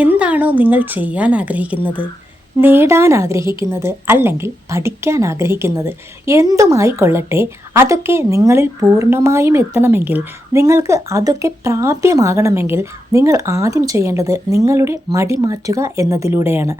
എന്താണോ നിങ്ങൾ ചെയ്യാൻ ആഗ്രഹിക്കുന്നത്? നേടാൻ ആഗ്രഹിക്കുന്നത് അല്ലെങ്കിൽ പഠിക്കാൻ ആഗ്രഹിക്കുന്നത് എന്തുമായി കൊള്ളട്ടെ അതൊക്കെ നിങ്ങളിൽ പൂർണമായും എത്തണമെങ്കിൽ നിങ്ങൾക്ക് അതൊക്കെ പ്രാപ്യമാകണമെങ്കിൽ നിങ്ങൾ ആദ്യം ചെയ്യേണ്ടത് നിങ്ങളുടെ മടി മാറ്റുക എന്നതിലൂടെയാണ്.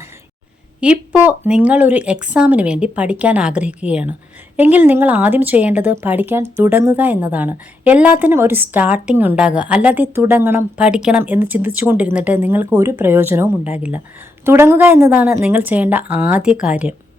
ഇപ്പോൾ നിങ്ങളൊരു എക്സാമിന് വേണ്ടി പഠിക്കാൻ ആഗ്രഹിക്കുകയാണ്. എങ്കിൽ നിങ്ങൾ ആദ്യം ചെയ്യേണ്ടത് പഠിക്കാൻ തുടങ്ങുക എന്നതാണ്. എല്ലാത്തിനും ഒരു സ്റ്റാർട്ടിംഗ് ഉണ്ടാകുക. അല്ലാതെ തുടങ്ങണം പഠിക്കണം എന്ന് ചിന്തിച്ചുകൊണ്ടിരുന്നിട്ട് നിങ്ങൾക്ക് ഒരു പ്രയോജനവും ഉണ്ടാകില്ല. തുടങ്ങുക എന്നതാണ് നിങ്ങൾ ചെയ്യേണ്ട ആദ്യ കാര്യം.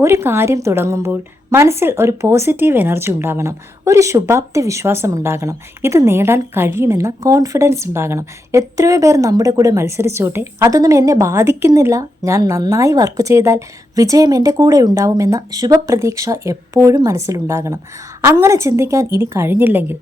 ഒരു കാര്യം തുടങ്ങുമ്പോൾ മനസ്സിൽ ഒരു പോസിറ്റീവ് എനർജി ഉണ്ടാവണം ഒരു ശുഭാപ്തി വിശ്വാസം ഉണ്ടാകണം. ഇത് നേടാൻ കഴിയുമെന്ന കോൺഫിഡൻസ് ഉണ്ടാകണം. എത്രയോ പേർ നമ്മുടെ കൂടെ മത്സരിച്ചോട്ടെ അതൊന്നും എന്നെ ബാധിക്കുന്നില്ല. ഞാൻ നന്നായി വർക്ക് ചെയ്താൽ വിജയം എന്റെ കൂടെ ഉണ്ടാവുമെന്ന ശുഭപ്രതീക്ഷ എപ്പോഴും മനസ്സിലുണ്ടാകണം അങ്ങനെ ചിന്തിക്കാൻ ഇനി കഴിഞ്ഞില്ലെങ്കിൽ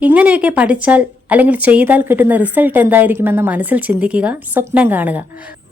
ഇങ്ങനെയൊക്കെ പഠിച്ചാൽ അല്ലെങ്കിൽ ചെയ്താൽ കിട്ടുന്ന റിസൾട്ട് എന്തായിരിക്കുമെന്ന് മനസ്സിൽ ചിന്തിക്കുക സ്വപ്നം കാണുക.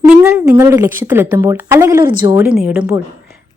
നിങ്ങൾ നിങ്ങളുടെ ലക്ഷ്യത്തിലെത്തുമ്പോൾ അല്ലെങ്കിൽ ഒരു ജോലി നേടുമ്പോൾ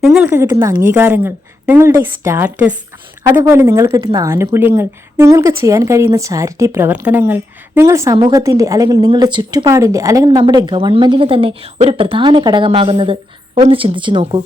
നിങ്ങൾക്ക് കിട്ടുന്ന അംഗീകാരങ്ങൾ നിങ്ങളുടെ സ്റ്റാറ്റസ് അതുപോലെ നിങ്ങൾക്ക് കിട്ടുന്ന ആനുകൂല്യങ്ങൾ നിങ്ങൾക്ക് ചെയ്യാൻ കഴിയുന്ന ചാരിറ്റി പ്രവർത്തനങ്ങൾ നിങ്ങൾ സമൂഹത്തിന്റെ അല്ലെങ്കിൽ നിങ്ങളുടെ ചുറ്റുപാടിന്റെ അല്ലെങ്കിൽ നമ്മുടെ ഗവൺമെന്റിന് തന്നെ ഒരു പ്രധാന ഘടകമാകുന്നത് ഒന്ന് ചിന്തിച്ചു നോക്കൂ.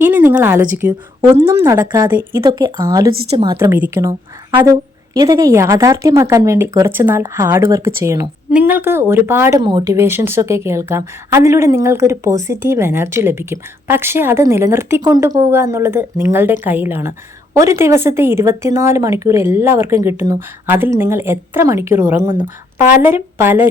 ഇനി നിങ്ങൾ ആലോചിക്കൂ ഒന്നും നടക്കാതെ ഇതൊക്കെ ആലോചിച്ച് മാത്രം ഇരിക്കണോ? അതോ ഇതൊക്കെ യാഥാർത്ഥ്യമാക്കാൻ വേണ്ടി കുറച്ചുനാൾ ഹാർഡ് വർക്ക് ചെയ്യണോ? നിങ്ങൾക്ക് ഒരുപാട് മോട്ടിവേഷൻസ് ഒക്കെ കേൾക്കാം. അതിലൂടെ നിങ്ങൾക്കൊരു പോസിറ്റീവ് എനർജി ലഭിക്കും. പക്ഷേ അത് നിലനിർത്തി കൊണ്ടുപോവുക എന്നുള്ളത് നിങ്ങളുടെ കയ്യിലാണ്. ഒരു ദിവസത്തെ ഇരുപത്തിനാല് മണിക്കൂർ എല്ലാവർക്കും കിട്ടുന്നു. അതിൽ നിങ്ങൾ എത്ര മണിക്കൂർ ഉറങ്ങുന്നു? പലരും പല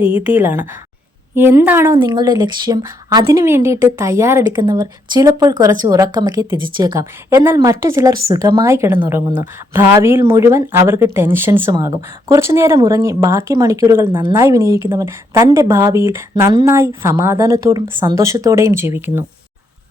രീതിയിലാണ്. എന്താണോ നിങ്ങളുടെ ലക്ഷ്യം അതിനു വേണ്ടിയിട്ട് തയ്യാറെടുക്കുന്നവർ ചിലപ്പോൾ കുറച്ച് ഉറക്കമൊക്കെ തിരിച്ചേക്കാം എന്നാൽ മറ്റു ചിലർ സുഖമായി കിടന്നുറങ്ങുന്നു. ഭാവിയിൽ മുഴുവൻ അവർക്ക് ടെൻഷൻസുമാകും. കുറച്ചു നേരം ഉറങ്ങി ബാക്കി മണിക്കൂറുകൾ നന്നായി വിനിയോഗിക്കുന്നവൻ തന്റെ ഭാവിയിൽ നന്നായി സമാധാനത്തോടും സന്തോഷത്തോടെയും ജീവിക്കുന്നു.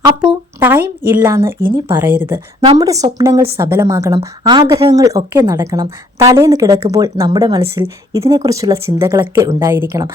അപ്പോൾ ടൈം ഇല്ലാന്ന് ഇനി പറയരുത്. നമ്മുടെ സ്വപ്നങ്ങൾ സഫലമാകണം ആഗ്രഹങ്ങൾ ഒക്കെ നടക്കണം. തലേന്ന് കിടക്കുമ്പോൾ നമ്മുടെ മനസ്സിൽ ഇതിനെക്കുറിച്ചുള്ള ചിന്തകളൊക്കെ ഉണ്ടായിരിക്കണം.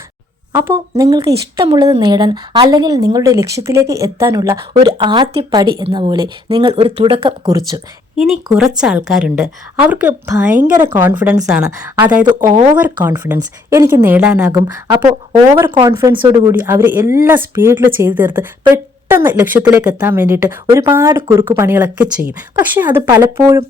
അപ്പോൾ നിങ്ങൾക്ക് ഇഷ്ടമുള്ളത് നേടാൻ അല്ലെങ്കിൽ നിങ്ങളുടെ ലക്ഷ്യത്തിലേക്ക് എത്താനുള്ള ഒരു ആദ്യ പടി എന്ന പോലെ നിങ്ങൾ ഒരു തുടക്കം കുറിച്ചു. ഇനി കുറച്ച് ആൾക്കാരുണ്ട്. അവർക്ക് ഭയങ്കര കോൺഫിഡൻസ് ആണ്. അതായത് ഓവർ കോൺഫിഡൻസ് എനിക്ക് നേടാനാകും. അപ്പോൾ ഓവർ കോൺഫിഡൻസോട് കൂടി അവർ എല്ലാ സ്പീഡിൽ ചെയ്തു തീർത്ത് പെട്ടെന്ന് ലക്ഷ്യത്തിലേക്ക് എത്താൻ വേണ്ടിയിട്ട് ഒരുപാട് കുറുക്ക് പണികളൊക്കെ ചെയ്യും. പക്ഷേ അത് പലപ്പോഴും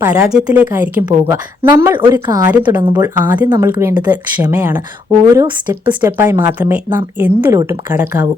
പരാജയത്തിലേക്കായിരിക്കും പോവുക. നമ്മൾ ഒരു കാര്യം തുടങ്ങുമ്പോൾ ആദ്യം നമ്മൾക്ക് വേണ്ടത് ക്ഷമയാണ്. ഓരോ സ്റ്റെപ്പ് സ്റ്റെപ്പായി മാത്രമേ നാം എന്തിലോട്ടും കടക്കാവൂ.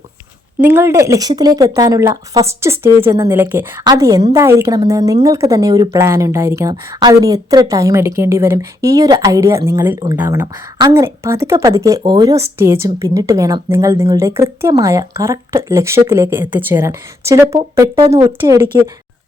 നിങ്ങളുടെ ലക്ഷ്യത്തിലേക്ക് എത്താനുള്ള ഫസ്റ്റ് സ്റ്റേജ് എന്ന നിലയ്ക്ക് അത് എന്തായിരിക്കണമെന്ന് നിങ്ങൾക്ക് തന്നെ ഒരു പ്ലാൻ ഉണ്ടായിരിക്കണം. അതിന് എത്ര ടൈം എടുക്കേണ്ടി വരും? ഈ ഒരു ഐഡിയ നിങ്ങളിൽ ഉണ്ടാവണം. അങ്ങനെ പതുക്കെ പതുക്കെ ഓരോ സ്റ്റേജും പിന്നിട്ട് വേണം നിങ്ങൾ നിങ്ങളുടെ കൃത്യമായ കറക്റ്റ് ലക്ഷ്യത്തിലേക്ക് എത്തിച്ചേരാൻ. ചിലപ്പോൾ പെട്ടെന്ന് ഒറ്റയടിക്ക്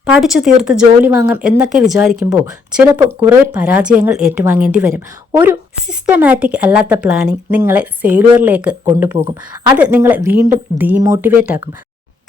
പഠിച്ചു തീർത്ത് ജോലി വാങ്ങാം എന്നൊക്കെ വിചാരിക്കുമ്പോൾ ചിലപ്പോൾ കുറെ പരാജയങ്ങൾ ഏറ്റുവാങ്ങേണ്ടി വരും. ഒരു സിസ്റ്റമാറ്റിക് അല്ലാത്ത പ്ലാനിങ് നിങ്ങളെ ഫെയിലിയറിലേക്ക് കൊണ്ടുപോകും. അത് നിങ്ങളെ വീണ്ടും ഡീമോട്ടിവേറ്റ് ആക്കും.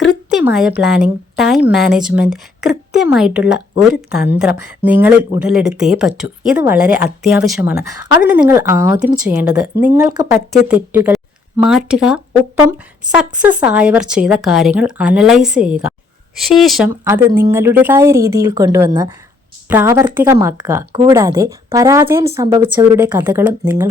കൃത്യമായ പ്ലാനിംഗ് ടൈം മാനേജ്മെന്റ് കൃത്യമായിട്ടുള്ള ഒരു തന്ത്രം നിങ്ങളിൽ ഉടലെടുത്തേ പറ്റൂ. ഇത് വളരെ അത്യാവശ്യമാണ്. അതിന് നിങ്ങൾ ആദ്യം ചെയ്യേണ്ടത് നിങ്ങൾക്ക് പറ്റിയ തെറ്റുകൾ മാറ്റുക. ഒപ്പം സക്സസ് ആയവർ ചെയ്ത കാര്യങ്ങൾ അനലൈസ് ചെയ്യുക. ശേഷം അത് നിങ്ങളുടേതായ രീതിയിൽ കൊണ്ടുവന്ന് പ്രാവർത്തികമാക്കുക. കൂടാതെ പരാജയം സംഭവിച്ചവരുടെ കഥകളും നിങ്ങൾ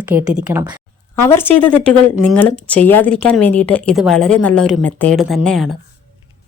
കേട്ടിരിക്കണം. അവർ ചെയ്ത തെറ്റുകൾ നിങ്ങളും ചെയ്യാതിരിക്കാൻ വേണ്ടിയിട്ട് ഇത് വളരെ നല്ലൊരു മെത്തേഡ് തന്നെയാണ്.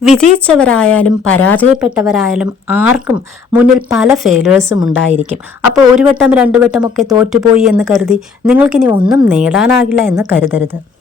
വിജയിച്ചവരായാലും പരാജയപ്പെട്ടവരായാലും ആർക്കും മുന്നിൽ പല ഫെയിലേഴ്സും ഉണ്ടായിരിക്കും. അപ്പോൾ ഒരു വട്ടം രണ്ടു വട്ടമൊക്കെ തോറ്റുപോയി എന്ന് കരുതി നിങ്ങൾക്കിനി ഒന്നും നേടാനാകില്ല എന്ന് കരുതരുത്.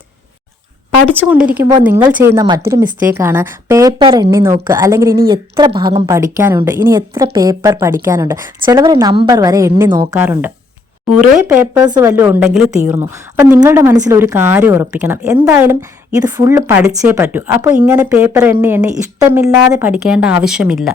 പഠിച്ചുകൊണ്ടിരിക്കുമ്പോൾ നിങ്ങൾ ചെയ്യുന്ന മറ്റൊരു മിസ്റ്റേക്കാണ് പേപ്പർ എണ്ണി നോക്കുക അല്ലെങ്കിൽ ഇനി എത്ര ഭാഗം പഠിക്കാനുണ്ട് ഇനി എത്ര പേപ്പർ പഠിക്കാനുണ്ട്. ചിലവർ നമ്പർ വരെ എണ്ണി നോക്കാറുണ്ട്. കുറേ പേപ്പേഴ്സ് വല്ലതും ഉണ്ടെങ്കിൽ തീർന്നു. അപ്പം നിങ്ങളുടെ മനസ്സിൽ ഒരു കാര്യം ഉറപ്പിക്കണം. എന്തായാലും ഇത് ഫുള്ള് പഠിച്ചേ പറ്റൂ. അപ്പോൾ ഇങ്ങനെ പേപ്പർ എണ്ണി എണ്ണി ഇഷ്ടമില്ലാതെ പഠിക്കേണ്ട ആവശ്യമില്ല.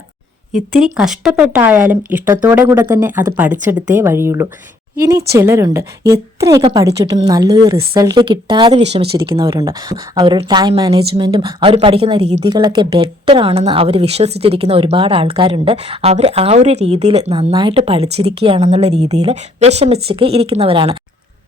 ഇത്തിരി കഷ്ടപ്പെട്ടായാലും ഇഷ്ടത്തോടെ കൂടെ തന്നെ അത് പഠിച്ചെടുത്തേ വഴിയുള്ളൂ. ഇനി ചിലരുണ്ട് എത്രയൊക്കെ പഠിച്ചിട്ടും നല്ലൊരു റിസൾട്ട് കിട്ടാതെ വിഷമിച്ചിരിക്കുന്നവരുണ്ട്. അവരുടെ ടൈം മാനേജ്മെന്റും അവർ പഠിക്കുന്ന രീതികളൊക്കെ ബെറ്റർ ആണെന്ന് അവർ വിശ്വസിച്ചിരിക്കുന്ന ഒരുപാട് ആൾക്കാരുണ്ട്. അവർ ആ ഒരു രീതിയിൽ നന്നായിട്ട് പഠിച്ചിരിക്കുകയാണെന്നുള്ള രീതിയിൽ വിഷമിച്ചൊക്കെ ഇരിക്കുന്നവരാണ്.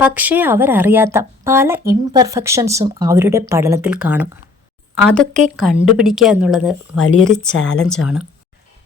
പക്ഷേ അവരറിയാത്ത പല ഇംപെർഫെക്ഷൻസും അവരുടെ പഠനത്തിൽ കാണും. അതൊക്കെ കണ്ടുപിടിക്കുക എന്നുള്ളത് വലിയൊരു ചാലഞ്ചാണ്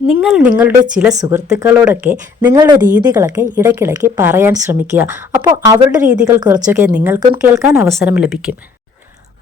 നിങ്ങൾ നിങ്ങളുടെ ചില സുഹൃത്തുക്കളോടൊക്കെ നിങ്ങളുടെ രീതികളൊക്കെ ഇടയ്ക്കിടയ്ക്ക് പറയാൻ ശ്രമിക്കുക. അപ്പോൾ അവരുടെ രീതികൾ കുറച്ചൊക്കെ നിങ്ങൾക്കും കേൾക്കാൻ അവസരം ലഭിക്കും.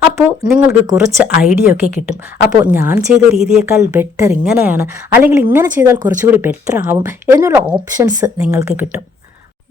അപ്പോൾ നിങ്ങൾക്ക് കുറച്ച് ഐഡിയ ഒക്കെ കിട്ടും. അപ്പോൾ ഞാൻ ചെയ്ത രീതിയേക്കാൾ ബെറ്റർ ഇങ്ങനെയാണ്. അല്ലെങ്കിൽ ഇങ്ങനെ ചെയ്താൽ കുറച്ചുകൂടി ബെറ്റർ ആവും എന്നുള്ള ഓപ്ഷൻസ് നിങ്ങൾക്ക് കിട്ടും.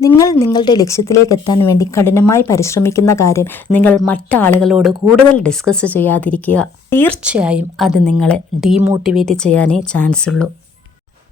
നിങ്ങൾ നിങ്ങളുടെ ലക്ഷ്യത്തിലേക്ക് എത്താൻ വേണ്ടി കഠിനമായി പരിശ്രമിക്കുന്ന കാര്യം നിങ്ങൾ മറ്റാളുകളോട് കൂടുതൽ ഡിസ്കസ് ചെയ്യാതിരിക്കുക. തീർച്ചയായും അത് നിങ്ങളെ ഡീമോട്ടിവേറ്റ് ചെയ്യാനേ ചാൻസ് ഉള്ളൂ.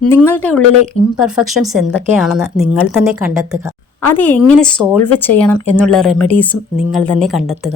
നിങ്ങളുടെ ഉള്ളിലെ ഇംപെർഫെക്ഷൻസ് എന്തൊക്കെയാണെന്ന് നിങ്ങൾ തന്നെ കണ്ടെത്തുക. അത് എങ്ങനെ സോൾവ് ചെയ്യണം എന്നുള്ള റെമഡീസും നിങ്ങൾ തന്നെ കണ്ടെത്തുക.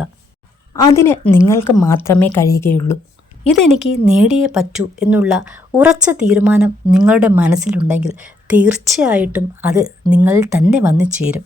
അതിന് നിങ്ങൾക്ക് മാത്രമേ കഴിയുകയുള്ളൂ. ഇതെനിക്ക് നേടിയേ പറ്റൂ എന്നുള്ള ഉറച്ച തീരുമാനം നിങ്ങളുടെ മനസ്സിലുണ്ടെങ്കിൽ തീർച്ചയായിട്ടും അത് നിങ്ങൾ തന്നെ വന്നു ചേരും.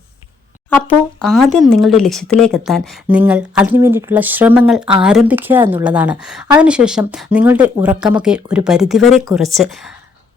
അപ്പോൾ ആദ്യം നിങ്ങളുടെ ലക്ഷ്യത്തിലേക്കെത്താൻ നിങ്ങൾ അതിനു വേണ്ടിയിട്ടുള്ള ശ്രമങ്ങൾ ആരംഭിക്കുക എന്നുള്ളതാണ്. അതിനുശേഷം നിങ്ങളുടെ ഉറക്കമൊക്കെ ഒരു പരിധിവരെ കുറച്ച്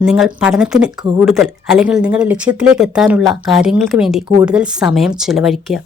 നിങ്ങൾ പഠനത്തിന് കൂടുതൽ അല്ലെങ്കിൽ നിങ്ങളുടെ ലക്ഷ്യത്തിലേക്ക് എത്താനുള്ള കാര്യങ്ങൾക്ക് വേണ്ടി കൂടുതൽ സമയം ചിലവഴിക്കുക.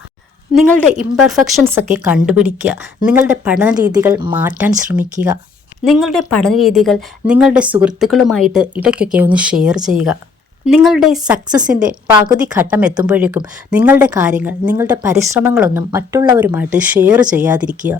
നിങ്ങളുടെ ഇംപെർഫെക്ഷൻസ് ഒക്കെ കണ്ടുപിടിക്കുക. നിങ്ങളുടെ പഠന രീതികൾ മാറ്റാൻ ശ്രമിക്കുക. നിങ്ങളുടെ പഠന രീതികൾ നിങ്ങളുടെ സുഹൃത്തുക്കളുമായിട്ട് ഇടയ്ക്കൊക്കെ ഒന്ന് ഷെയർ ചെയ്യുക. നിങ്ങളുടെ സക്സസിന്റെ പകുതി ഘട്ടം എത്തുമ്പോഴേക്കും നിങ്ങളുടെ കാര്യങ്ങൾ നിങ്ങളുടെ പരിശ്രമങ്ങളൊന്നും മറ്റുള്ളവരുമായിട്ട് ഷെയർ ചെയ്യാതിരിക്കുക.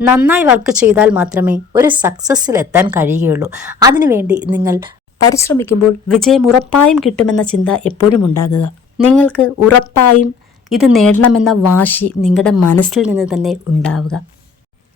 നന്നായി വർക്ക് ചെയ്താൽ മാത്രമേ ഒരു സക്സസ്സിൽ എത്താൻ കഴിയുകയുള്ളൂ. അതിനുവേണ്ടി നിങ്ങൾ പരിശ്രമിക്കുമ്പോൾ വിജയം ഉറപ്പായും കിട്ടുമെന്ന ചിന്ത എപ്പോഴും ഉണ്ടാകുക. നിങ്ങൾക്ക് ഉറപ്പായും ഇത് നേടണമെന്ന വാശി നിങ്ങളുടെ മനസ്സിൽ നിന്ന് തന്നെ ഉണ്ടാവുക.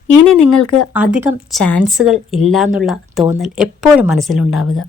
ഇനി നിങ്ങൾക്ക് അധികം ചാൻസുകൾ ഇല്ല എന്നുള്ള തോന്നൽ എപ്പോഴും മനസ്സിലുണ്ടാവുക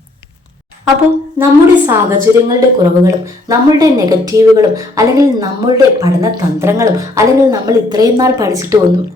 അപ്പോൾ നമ്മുടെ സാഹചര്യങ്ങളുടെ കുറവുകളും നമ്മളുടെ നെഗറ്റീവുകളും അല്ലെങ്കിൽ നമ്മളുടെ പഠന തന്ത്രങ്ങളും അല്ലെങ്കിൽ നമ്മൾ ഇത്രയും നാൾ പഠിച്ചിട്ട് ഒന്നും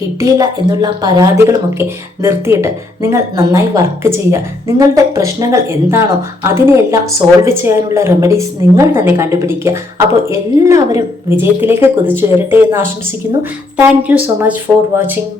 കിട്ടിയില്ല എന്നുള്ള പരാതികളുമൊക്കെ നിർത്തിയിട്ട് നിങ്ങൾ നന്നായി വർക്ക് ചെയ്യുക. നിങ്ങളുടെ പ്രശ്നങ്ങൾ എന്താണോ അതിനെയെല്ലാം സോൾവ് ചെയ്യാനുള്ള റെമഡീസ് നിങ്ങൾ തന്നെ കണ്ടുപിടിക്കുക. അപ്പോൾ എല്ലാവരും വിജയത്തിലേക്ക് കുതിച്ചു വരട്ടെ എന്ന് ആശംസിക്കുന്നു. Thank so much for watching